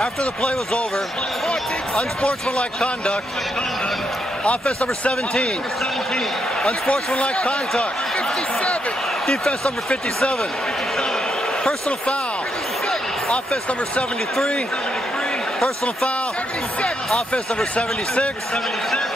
After the play was over, unsportsmanlike conduct. Offense number 17. Unsportsmanlike conduct. Defense number 57. Personal foul. Offense number 73. Personal foul. Offense number 76.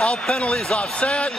All penalties offset.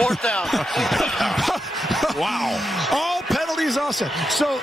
Fourth down. Wow. All penalties offset. So